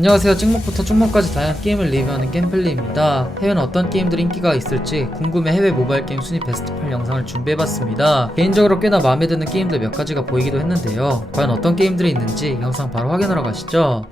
안녕하세요. 찍먹부터 쪽먹까지 다양한 게임을 리뷰하는 게임플리입니다. 해외는 어떤 게임들이 인기가 있을지 궁금해 해외 모바일 게임 순위 베스트 8 영상을 준비해봤습니다. 개인적으로 꽤나 마음에 드는 게임들 몇 가지가 보이기도 했는데요. 과연 어떤 게임들이 있는지 영상 바로 확인하러 가시죠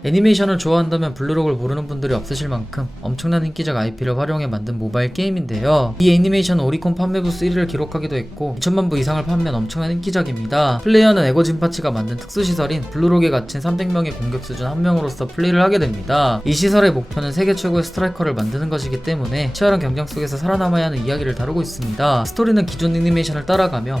애니메이션을 좋아한다면 블루록을 모르는 분들이 없으실 만큼 엄청난 인기작 IP를 활용해 만든 모바일 게임인데요. 이 애니메이션은 오리콘 판매 부수 1위를 기록하기도 했고 2천만 부 이상을 판매한 엄청난 인기작입니다. 플레이어는 에고 진파치가 만든 특수시설인 블루록에 갇힌 300명의 공격수 중한 명으로서 플레이를 하게 됩니다. 이 시설의 목표는 세계 최고의 스트라이커를 만드는 것이기 때문에 치열한 경쟁 속에서 살아남아야 하는 이야기를 다루고 있습니다. 스토리는 기존 애니메이션을 따라가며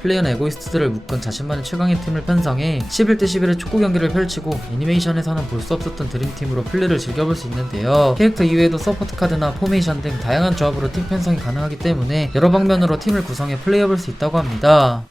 플레이어는 에고이스트들을 묶은 자신만의 최강의 팀을 편성해 11대 11의 축구 경기를 펼치고 애니메이션에서는 볼수 없었던 드림팀으로 플레이를 즐겨볼 수 있는데요. 캐릭터 이외에도 서포트 카드나 포메이션 등 다양한 조합으로 팀 편성이 가능하기 때문에 여러 방면으로 팀을 구성해 플레이해볼 수 있다고 합니다.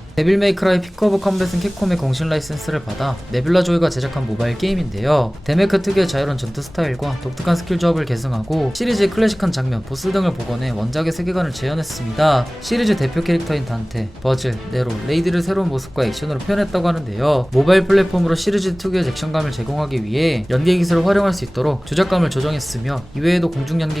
데빌 메이크라이 피커브 컴뱃은 캡콤의 공식 라이센스를 받아 네뷸라 조이가 제작한 모바일 게임인데요. 데메크 특유의 자유로운 전투 스타일과 독특한 스킬 조합을 계승하고 시리즈의 클래식한 장면, 보스 등을 복원해 원작의 세계관을 재현했습니다. 시리즈 대표 캐릭터인 단테, 버즐, 네로, 레이디를 새로운 모습과 액션으로 표현했다고 하는데요. 모바일 플랫폼으로 시리즈 특유의 액션감을 제공하기 위해 연계 기술을 활용할 수 있도록 조작감을 조정했으며 이외에도 공중 연계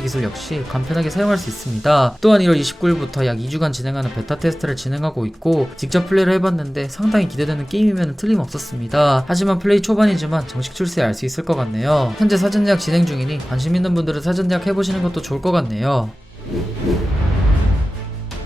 기술 역시 간편하게 사용할 수 있습니다. 또한 1월 29일부터 약 2주간 진행하는 베타 테스트를 진행하고 있고 직접 플레이를 해봤는데 상당히 기대되는 게임이면 틀림없었습니다. 하지만 플레이 초반이지만 정식 출시에 알 수 있을 것 같네요. 현재 사전 예약 진행 중이니 관심 있는 분들은 사전 예약 해보시는 것도 좋을 것 같네요.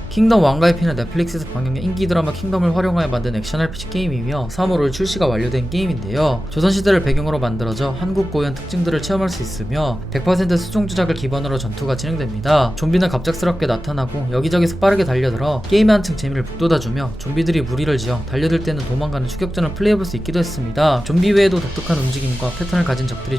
킹덤 왕가의 피는 넷플릭스에서 방영된 인기 드라마 킹덤을 활용하여 만든 액션 RPG 게임이며 3월 5일 출시가 완료된 게임인데요. 조선시대를 배경으로 만들어져 한국 고유한 특징들을 체험할 수 있으며 100% 수종 조작을 기반으로 전투가 진행됩니다. 좀비는 갑작스럽게 나타나고 여기저기서 빠르게 달려들어 게임의 한층 재미를 북돋아주며 좀비들이 무리를 지어 달려들 때는 도망가는 추격전을 플레이해볼 수 있기도 했습니다. 좀비 외에도 독특한 움직임과 패턴을 가진 적들이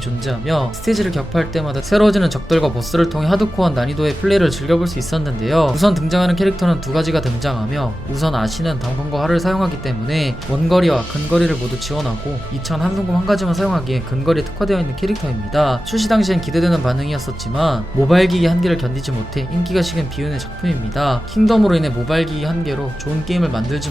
존재하며 스테이지를 격파할 때마다 새로워지는 적들과 보스를 통해 하드코어한 난이도의 플레이를 즐겨볼 수 있었는데요. 우선 등장하는 캐릭터 는 두 가지가 등장하며 우선 아시는 단검과 활을 사용하기 때문에 원거리와 근거리를 모두 지원하고 2창 한손금 한 가지만 사용하기에 근거리에 특화되어 있는 캐릭터입니다. 출시 당시엔 기대되는 반응이었었지만 모바일 기기 한계를 견디지 못해 인기가 식은 비운의 작품입니다. 킹덤으로 인해 모바일 기기 한계로 좋은 게임을 만들지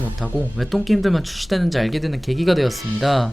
못하고 외통 게임들만 출시되는지 알게 되는 계기가 되었습니다.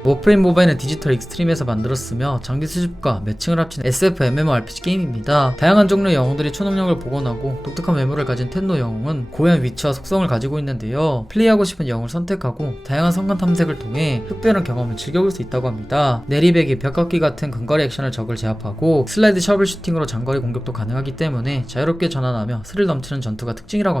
워프레임 모바일은 디지털 익스트림에서 만들었으며 장비 수집과 매칭을 합친 SF MMORPG 게임입니다. 다양한 종류의 영웅들이 초능력을 복원하고 독특한 외모를 가진 텐노 영웅은 고유한 위치와 속성을 가지고 있는데요. 플레이하고 싶은 영웅을 선택하고 다양한 성간 탐색을 통해 특별한 경험을 즐겨볼 수 있다고 합니다. 내리배기, 벽깎기 같은 근거리 액션을 적을 제압하고 슬라이드 셔블 슈팅으로 장거리 공격도 가능하기 때문에 자유롭게 전환하며 스릴 넘치는 전투가 특징이라고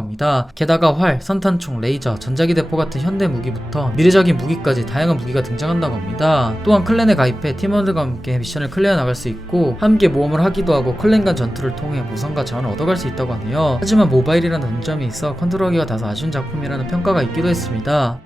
합니다. 게다가 활, 선탄총, 레이저, 전자기 대포 같은 현대 무기부터 미래적인 무기까지 다양한 무기가 등장한다고 합니다. 또한 클랜에 가입해 팀원들과 함께 미션을 클리어 나갈 수 있고 함께 모험을 하기도 하고 클랜 간 전투를 통해 보상과 자원을 얻어갈 수 있다고 하네요. 하지만 모바일이라는 단점이 있어 컨트롤하기가 다소 아쉬운 작품이라는 평가가 있기도 했습니다.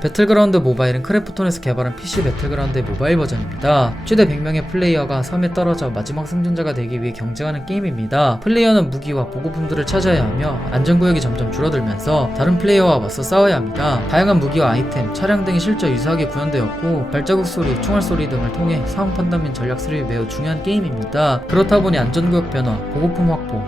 배틀그라운드 모바일은 크래프톤에서 개발한 PC 배틀그라운드의 모바일 버전입니다. 최대 100명의 플레이어가 섬에 떨어져 마지막 생존자가 되기 위해 경쟁하는 게임입니다. 플레이어는 무기와 보급품들을 찾아야 하며 안전구역이 점점 줄어들면서 다른 플레이어와 맞서 싸워야 합니다. 다양한 무기와 아이템, 차량 등이 실제 유사하게 구현되었고 발자국 소리, 총알 소리 등을 통해 상황 판단 및 전략 수립이 매우 중요한 게임입니다. 그렇다 보니 안전구역 변화, 보급품 확보,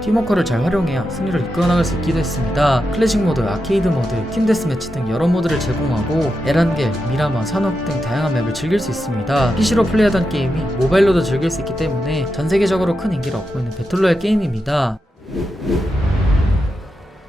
팀워커를 잘 활용해야 승리를 이끌어 나갈 수 있기도 했습니다. 클래식 모드, 아케이드 모드, 팀 데스매치 등 여러 모드를 제공하고 에란겔, 미라마, 산옥 등 다양한 맵을 즐길 수 있습니다. PC로 플레이하던 게임이 모바일로도 즐길 수 있기 때문에 전 세계적으로 큰 인기를 얻고 있는 배틀로얄 게임입니다.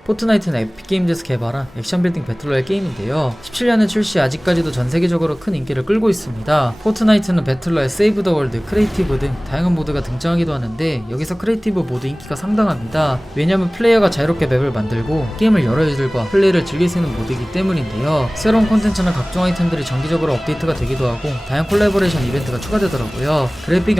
포트나이트는 에픽게임즈에서 개발한 액션 빌딩 배틀로얄 게임인데요. 17년에 출시 아직까지도 전 세계적으로 큰 인기를 끌고 있습니다. 포트나이트는 배틀로얄 세이브 더 월드, 크리에이티브 등 다양한 모드가 등장하기도 하는데 여기서 크리에이티브 모드 인기가 상당합니다. 왜냐면 플레이어가 자유롭게 맵을 만들고 게임을 여러 유저들과 플레이를 즐길 수 있는 모드이기 때문인데요. 새로운 콘텐츠나 각종 아이템들이 정기적으로 업데이트가 되기도 하고 다양한 콜라보레이션 이벤트가 추가되더라고요. 그래픽이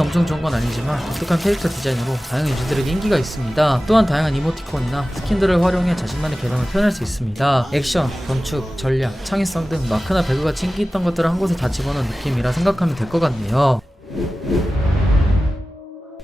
엄청 좋은 건 아니지만 독특한 캐릭터 디자인으로 다양한 유저들에게 인기가 있습니다. 또한 다양한 이모티콘이나 스킨들을 활용해 자신만의 개성을 표현할 수 있습니다. 액션, 건축, 전략, 창의성 등 마크나 배그같이 인기 있던 것들을 한 곳에 다 집어넣은 느낌이라 생각하면 될 것 같네요.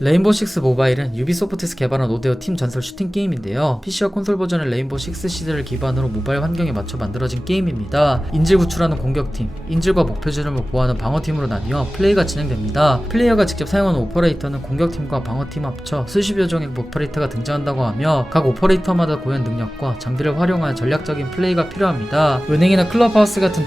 레인보우 식스 모바일은 유비소프트에서 개발한 5대5 팀 전설 슈팅 게임인데요. PC와 콘솔 버전의 레인보우 식스 시대를 기반으로 모바일 환경에 맞춰 만들어진 게임입니다. 인질 구출하는 공격팀, 인질과 목표 지점을 보호하는 방어팀으로 나뉘어 플레이가 진행됩니다. 플레이어가 직접 사용하는 오퍼레이터는 공격팀과 방어팀 합쳐 수십여 종의 오퍼레이터가 등장한다고 하며 각 오퍼레이터마다 고유한 능력과 장비를 활용하여 전략적인 플레이가 필요합니다. 은행이나 클럽하우스 같은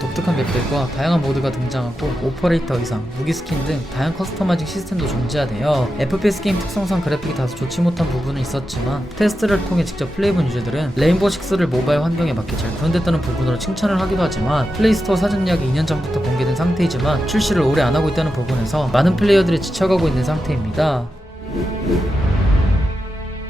독특한 맵들과 다양한 모드가 등장하고 오퍼레이터 의상, 무기 스킨 등 다양한 커스터마이징 시스템도 존재하네요. FPS 게임 특성상 그래픽이 다소 좋지 못한 부분은 있었지만 테스트를 통해 직접 플레이해본 유저들은 레인보우 6를 모바일 환경에 맞게 잘 구현됐다는 부분으로 칭찬을 하기도 하지만 플레이스토어 사전 예약이 2년 전부터 공개된 상태이지만 출시를 오래 안 하고 있다는 부분에서 많은 플레이어들이 지쳐가고 있는 상태입니다.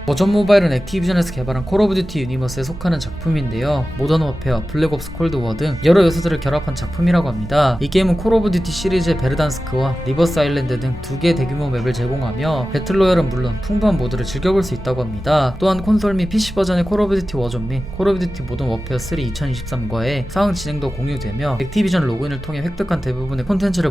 버전 모바일은 액티비전에서 개발한 콜 오브 듀티 유니버스에 속하는 작품인데요. 모던 워페어, 블랙 옵스 콜드 워 등 여러 요소들을 결합한 작품이라고 합니다. 이 게임은 콜 오브 듀티 시리즈의 베르단스크와 리버스 아일랜드 등 두 개의 대규모 맵을 제공하며 배틀로얄은 물론 풍부한 모드를 즐겨볼 수 있다고 합니다. 또한 콘솔 및 PC 버전의 콜 오브 듀티 워존 및 콜 오브 듀티 모던 워페어 3 2023과의 상황 진행도 공유되며 액티비전 로그인을 통해 획득한 대부분의 콘텐츠를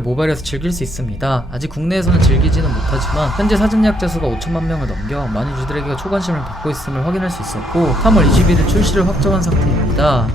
모바일에서 즐길 수 있습니다. 아직 국내에서는 즐기지는 못하지만 현재 사전 예약자 수가 5천만 명을 넘겨 많은 유저들에게 초관심을 받고 있음을 확인할 수 있었고 3월 21일 출시를 확정한 상태입니다.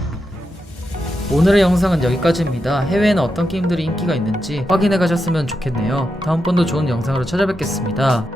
오늘의 영상은 여기까지입니다. 해외에는 어떤 게임들이 인기가 있는지 확인해 가셨으면 좋겠네요. 다음번도 좋은 영상으로 찾아뵙겠습니다.